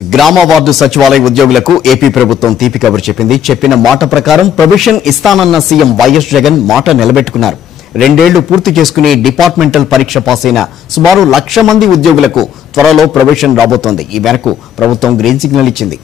గ్రామ వార్డు సచివాలయ ఉద్యోగులకు ఏపీ ప్రభుత్వం తీపి కబురు చెప్పింది. చెప్పిన మాట ప్రకారం ప్రొవిషన్ ఇస్తానన్న సీఎం వైఎస్ జగన్ మాట నిలబెట్టుకున్నారు. రెండేళ్ళు పూర్తి చేసుకుని డిపార్ట్మెంటల్ పరీక్ష పాస్ అయిన సుమారు లక్ష మంది ఉద్యోగులకు త్వరలో ప్రొవిషన్ రాబోతోంది. ఈ మేరకు ప్రభుత్వం గ్రీన్ సిగ్నల్ ఇచ్చింది.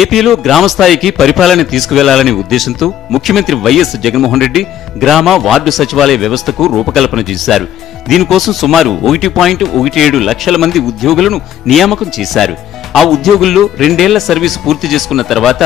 ఏపీలో గ్రామ స్థాయికి పరిపాలన తీసుకువెళ్ళాలనే ఉద్దేశంతో ముఖ్యమంత్రి వైఎస్ జగన్మోహన్ రెడ్డి గ్రామ వార్డు సచివాలయ వ్యవస్థకు రూపకల్పన చేశారు. దీనికోసం సుమారు ఒకటి పాయింట్ ఒకటి ఏడు లక్షల మంది ఉద్యోగులను నియామకం చేశారు. ఆ ఉద్యోగుల్లో రెండేళ్ళ సర్వీస్ పూర్తి చేసుకున్న తర్వాత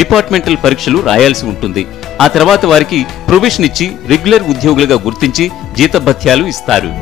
డిపార్ట్మెంటల్ పరీక్షలు రాయాల్సి ఉంటుంది. ఆ తర్వాత వారికి ప్రొవిషన్ ఇచ్చి రెగ్యులర్ ఉద్యోగులుగా గుర్తించి జీతభత్యాలు ఇస్తారు.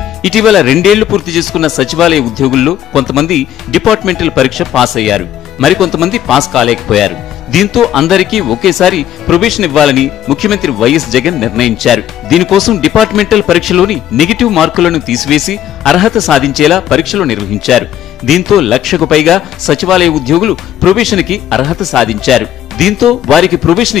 ఇటీవల రెండేళ్ళు పూర్తి చేసుకున్న సచివాలయ ఉద్యోగుల్లో కొంతమంది డిపార్ట్మెంటల్ పరీక్ష పాస్ అయ్యారు. మరికొంతమంది పాస్ కాలేకపోయారు. దీంతో అందరికీ ఒకేసారి ప్రొబేషన్ ఇవ్వాలని ముఖ్యమంత్రి వైఎస్ జగన్ నిర్ణయించారు. దీనికోసం డిపార్ట్మెంటల్ పరీక్షలోని నెగిటివ్ మార్కులను తీసివేసి అర్హత సాధించేలా పరీక్షలు నిర్వహించారు. దీంతో లక్షకు పైగా సచివాలయ ఉద్యోగులు ప్రొబేషన్కి అర్హత సాధించారు. దీంతో వారికి ప్రొబేషన్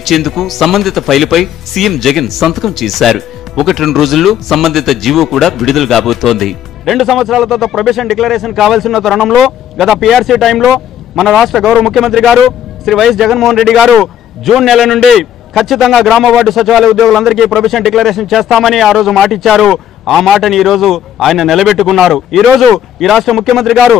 ఇచ్చేందుకు సంబంధిత ఫైలుపై సీఎం జగన్ సంతకం చేశారు. ఒకటి రెండు రోజుల్లో సంబంధిత జీవో కూడా విడుదల కాబోతోంది. రెండు సంవత్సరాల తర్వాత ప్రొబేషన్ డిక్లరేషన్ కావాల్సిన తరుణంలో గత పిఆర్సీ టైంలో మన రాష్ట్ర గౌరవ ముఖ్యమంత్రి గారు శ్రీ వైఎస్ జగన్మోహన్ రెడ్డి గారు జూన్ నెల నుండి ఖచ్చితంగా గ్రామ వార్డు సచివాలయ ఉద్యోగులందరికీ ప్రొబేషన్ డిక్లరేషన్ చేస్తామని ఆ రోజు మాటిచ్చారు. ఆ మాటని ఈ రోజు ఆయన నిలబెట్టుకున్నారు. ఈ రోజు ఈ రాష్ట్ర ముఖ్యమంత్రి గారు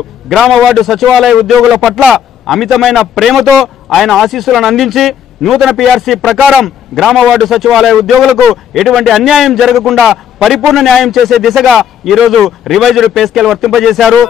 గ్రామ వార్డు సచివాలయ ఉద్యోగుల పట్ల అమితమైన ప్రేమతో ఆయన ఆశీస్సులను అందించి నూతన పిఆర్సీ ప్రకారం గ్రామ వార్డు సచివాలయ ఉద్యోగులకు ఎటువంటి అన్యాయం జరగకుండా పరిపూర్ణ న్యాయం చేసే దిశగా ఈ రోజు రివైజ్డ్ పే స్కేల్ వర్తింపజేశారు.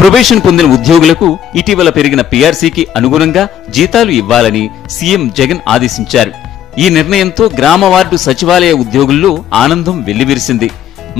ప్రొబేషన్ పొందిన ఉద్యోగులకు ఇటీవల పెరిగిన పీఆర్సీకి అనుగుణంగా జీతాలు ఇవ్వాలని సీఎం జగన్ ఆదేశించారు. ఈ నిర్ణయంతో గ్రామ వార్డు సచివాలయ ఉద్యోగుల్లో ఆనందం వెల్లివిరిసింది.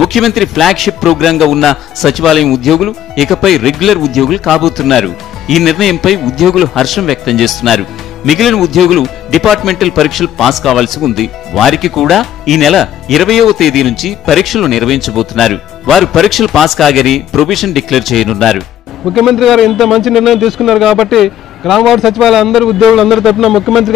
ముఖ్యమంత్రి ఫ్లాగ్షిప్ ప్రోగ్రాంగా ఉన్న సచివాలయం ఉద్యోగులు ఇకపై రెగ్యులర్ ఉద్యోగులు కాబోతున్నారు. ఈ నిర్ణయంపై ఉద్యోగులు హర్షం వ్యక్తం చేస్తున్నారు. మిగిలిన ఉద్యోగులు డిపార్ట్మెంటల్ పరీక్షలు పాస్ కావాల్సి ఉంది. వారికి కూడా ఈ నెల ఇరవయవ తేదీ నుంచి పరీక్షలు నిర్వహించబోతున్నారు. వారు పరీక్షలు పాస్ కాగని ప్రొబిషన్ డిక్లేర్ చేయనున్నారు. ముఖ్యమంత్రి గారు ఇంత మంచి నిర్ణయం తీసుకున్నారు కాబట్టి గ్రామ వార్డు సచివాలయ అందరు ఉద్యోగులు అందరి తరపున ముఖ్యమంత్రి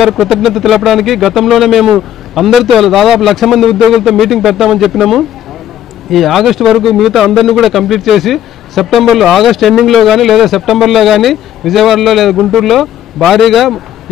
గారు కృతజ్ఞత తెలపడానికి గతంలోనే మేము అందరితో దాదాపు లక్ష మంది ఉద్యోగులతో మీటింగ్ పెడతామని చెప్పినాము. ఈ ఆగస్టు వరకు మిగతా అందరినీ కూడా కంప్లీట్ చేసి సెప్టెంబర్లో ఆగస్ట్ ఎండింగ్లో కానీ లేదా సెప్టెంబర్లో కానీ విజయవాడలో లేదా గుంటూరులో భారీగా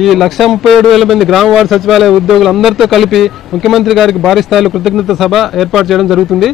ఈ లక్ష ముప్పై ఏడు వేల మంది గ్రామ వార్డు సచివాలయ ఉద్యోగులు అందరితో కలిపి ముఖ్యమంత్రి గారికి భారీ స్థాయిలో కృతజ్ఞత సభ ఏర్పాటు చేయడం జరుగుతుంది.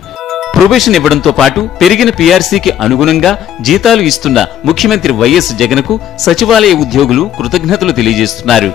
ప్రొబేషన్ ఇవ్వడంతో పాటు పెరిగిన పీఆర్సీకి అనుగుణంగా జీతాలు ఇస్తున్న ముఖ్యమంత్రి వైఎస్ జగన్కు సచివాలయ ఉద్యోగులు కృతజ్ఞతలు తెలియజేస్తున్నారు.